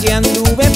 que anduve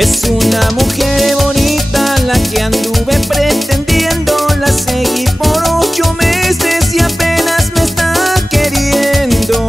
Es una mujer bonita la que anduve pretendiendo La seguí por ocho meses y apenas me está queriendo.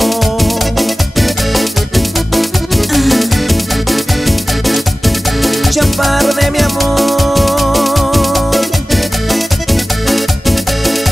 Ah. Chapar de mi amor.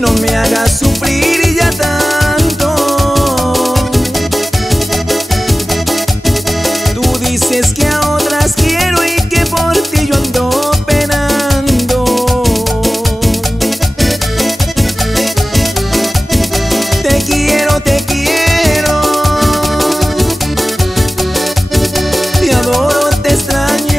No me hagas sufrir y ya tanto. Tú dices que a otras quiero